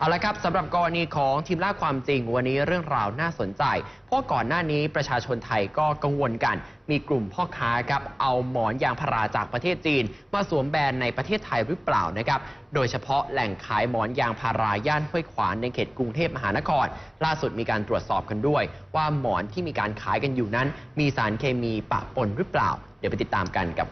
เอาละครับสำหรับกรณีของทีมล่าความจริงวันนี้เรื่องราวน่าสนใจ เพราะก่อนหน้านี้ประชาชนไทยก็กังวลกัน มีกลุ่มพ่อค้าครับเอาหมอนยางพาราจากประเทศจีน มาสวมแบรนด์ในประเทศไทยหรือเปล่านะครับโดยเฉพาะแหล่งขายหมอนยางพาราย่านห้วยขวางในเขตกรุงเทพมหานคร ล่าสุดมีการตรวจสอบกันด้วย ว่าหมอนที่มีการขายกันอยู่นั้น มีสารเคมีปะปนหรือเปล่า เดี๋ยวไปติดตามกันกับ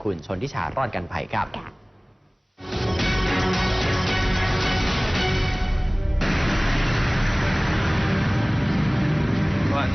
คุณชนทิชารอดกันภัยครับ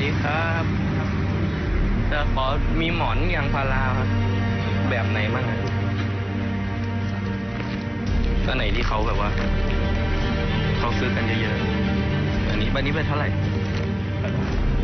ดีครับจะขอมีหมอนยางพาราครับ แบบไหนบ้างอะก็ไหนที่เขาแบบว่า เขาซื้อกันเยอะๆอันนี้บันนี้เป็นเท่าไหร่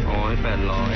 โอ้ยแปดร้อย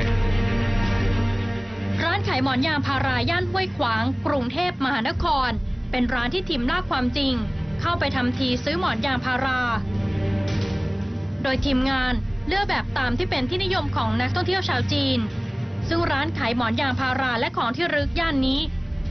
ร้านขายหมอนยางพาราย่านห้วยขวาง กรุงเทพมหานคร เป็นร้านที่ทีมล่าความจริง เข้าไปทำทีซื้อหมอนยางพารา โดยทีมงาน เลือกแบบตามที่เป็นที่นิยมของนักท่องเที่ยวชาวจีน ซึ่งร้านขายหมอนยางพาราและของที่ระลึกย่านนี้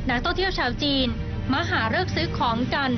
นักท่องเที่ยวชาวจีนมาหาเลิกซื้อของกัน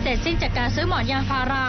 เสร็จสิ้นจากการซื้อหมอนยางพารา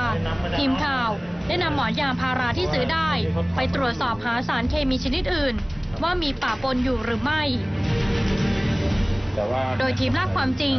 ทีมข่าวได้นำหมอนยางพาราที่ซื้อได้ ไปตรวจสอบหาสารเคมีชนิดอื่น ว่ามีป่าปนอยู่หรือไม่ โดยทีมล่าความจริง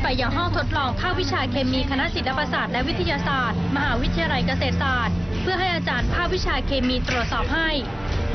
ได้ไปยังห้องทดลองภาควิชาเคมีคณะศิลปศาสตร์และวิทยาศาสตร์ มหาวิทยาลัยเกษตรศาสตร์ เพื่อให้อาจารย์ภาควิชาเคมีตรวจสอบให้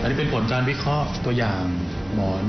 อันนี้เป็นผลการวิเคราะห์ตัวอย่างหมอน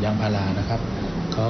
อยางพารานะครับเขา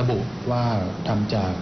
ระบุว่าทำจาก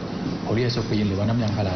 โพลีเอสโซฟีนหรือว่าน้ำยางพารา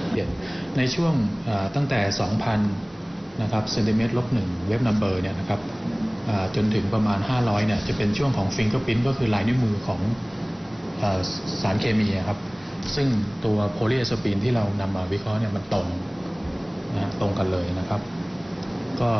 100%ในช่วงเอ่อตั้งแต่ 2,000 นะครับเซนติเมตรลบหนึ่งเว็บนัมเบอร์เนี่ยนะครับจนถึงประมาณ 500 เนี่ยจะเป็นช่วงของฟิงเกอร์พิ้นก็คือลายนิ้วมือของ สารเคมีครับซึ่งตัวโพลีเอสโซฟีนที่เรานำมาวิเคราะห์เนี่ยมันตรงนะตรงกันเลยนะครับ ก็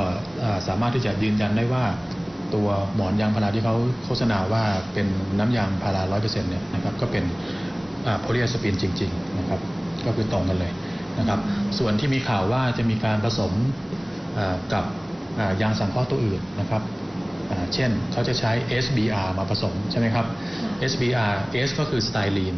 สามารถที่จะยืนยันได้ว่า ตัวหมอนยางพาราที่เขาโฆษณาว่าเป็นน้ำยางพาราร้อยเปอร์เซ็นต์เนี่ยนะครับก็เป็นโพลีเอสปีนจริงๆนะครับก็คือตรงกันเลยนะครับ ส่วนที่มีข่าวว่าจะมีการผสมกับยางสังเคราะห์ตัวอื่นนะครับ เช่นเขาจะใช้ SBR มาผสมใช่ไหมครับ SBR S ก็คือสไตรีน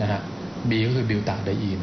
นะฮะ B ก็คือบิวตาไดอีน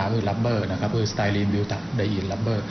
R ก็คือรับเบอร์นะครับคือสไตรีนบิวตาไดอีนรับเบอร์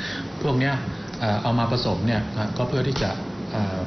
พวกเนี้ยเอ่อเอามาผสมเนี่ยอะก็เพื่อที่จะเอ่อ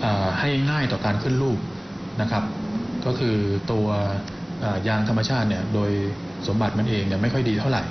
เอ่อให้ง่ายต่อการขึ้นรูปนะครับ ก็คือตัวเอ่อยางธรรมชาติเนี่ยโดยสมบัติมันเองเนี่ยไม่ค่อยดีเท่าไหร่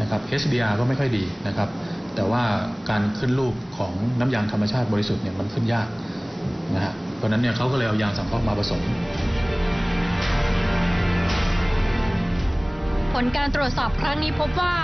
นะครับ HBR ก็ไม่ค่อยดีนะครับ แต่ว่าการขึ้นรูปของน้ำยางธรรมชาติบริสุทธิ์เนี่ยมันขึ้นยากนะฮะเพราะฉะนั้นเนี่ยเขาก็เลยเอายางสังเคราะห์มาผสมผลการตรวจสอบครั้งนี้พบว่า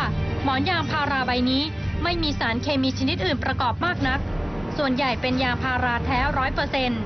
หมอนยางพาราใบนี้ไม่มีสารเคมีชนิดอื่นประกอบมากนัก ส่วนใหญ่เป็นยางพาราแท้ร้อยเปอร์เซ็นต์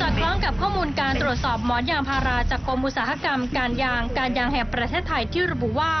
สอดคล้องกับข้อมูลการตรวจสอบหมอนยางพาราจากกรมอุตสาหกรรมการยางการยางแห่งประเทศไทยที่ระบุว่า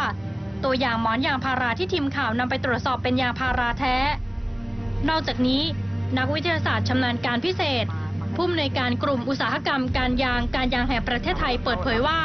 ตัวอย่างหมอนยางพาราที่ทีมข่าวนำไปตรวจสอบเป็นยางพาราแท้ นอกจากนี้นักวิทยาศาสตร์ชำนาญการพิเศษ ผู้อำนวยการกลุ่มอุตสาหกรรมการยางการยางแห่งประเทศไทยเปิดเผยว่า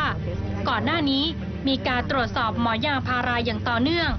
ก่อนหน้านี้มีการตรวจสอบหมอนยางพาราอย่างต่อเนื่อง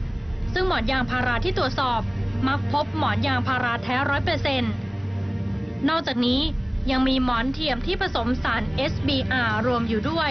ซึ่งหมอนยางพาราที่ตรวจสอบมักพบหมอนยางพาราแท้ร้อยเปอร์เซ็นต์นอกจากนี้ยังมีหมอนเทียมที่ผสมสาร SBR รวมอยู่ด้วย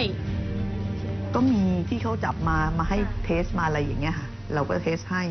ก็มีที่เขาจับมามาให้เทสมาอะไรอย่างเงี้ยค่ะเราก็เทสให้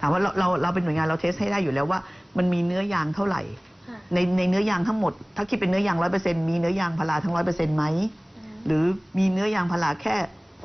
ถามว่าเราเราเราเป็นหน่วยงานเราเทสให้ได้อยู่แล้วว่า มันมีเนื้อยางเท่าไหร่ ในในเนื้อยางทั้งหมด ถ้าคิดเป็นเนื้อยางร้อยเปอร์เซ็นต์มีเนื้อยางพาราทั้งร้อยเปอร์เซ็นต์ไหมหรือมีเนื้อยางพาราแค่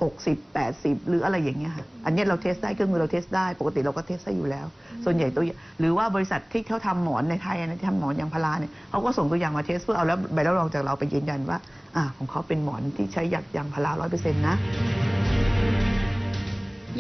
หกสิบแปดสิบหรืออะไรอย่างเงี้ยค่ะ อันเนี้ยเราเทสได้เครื่องมือเราเทสได้ ปกติเราก็เทสได้อยู่แล้ว ส่วนใหญ่ตัวอย่างหรือว่าบริษัทที่เขาทำหมอนในไทยนะที่ทำหมอนยางพาราเนี่ยเขาก็ส่งตัวอย่างมาเทสเพื่อเอาแล้วใบรับรองจากเราไปยืนยันว่าอ่าของเขาเป็นหมอนที่ใช้ยางยางพาราร้อยเปอร์เซ็นต์นะ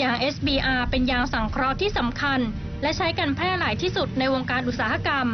ยาง SBR เป็นยางสังเคราะห์ที่สำคัญ และใช้กันแพร่หลายที่สุดในวงการอุตสาหกรรม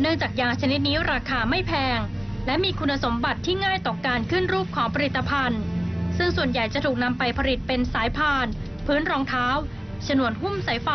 เนื่องจากยางชนิดนี้ราคาไม่แพง และมีคุณสมบัติที่ง่ายต่อการขึ้นรูปของผลิตภัณฑ์ ซึ่งส่วนใหญ่จะถูกนำไปผลิตเป็นสายพาน พื้นรองเท้า ฉนวนหุ้มสายไฟ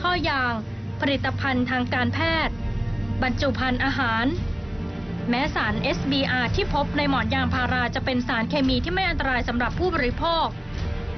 ท่อยาง ผลิตภัณฑ์ทางการแพทย์ บรรจุภัณฑ์อาหาร แม้สาร SBR ที่พบในหมอนยางพาราจะเป็นสารเคมีที่ไม่อันตรายสำหรับผู้บริโภค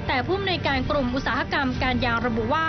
แต่ผู้อำนวยการกลุ่มอุตสาหกรรมการยางระบุว่า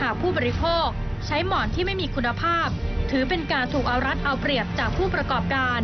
หากผู้บริโภคใช้หมอนที่ไม่มีคุณภาพ ถือเป็นการถูกเอารัดเอาเปรียบจากผู้ประกอบการ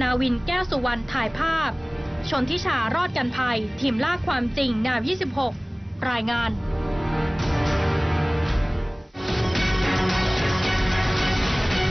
นาวินแก้วสุวรรณถ่ายภาพ ชนทิชารอดกันภัยทีมลากความจริงนาว 26 รายงาน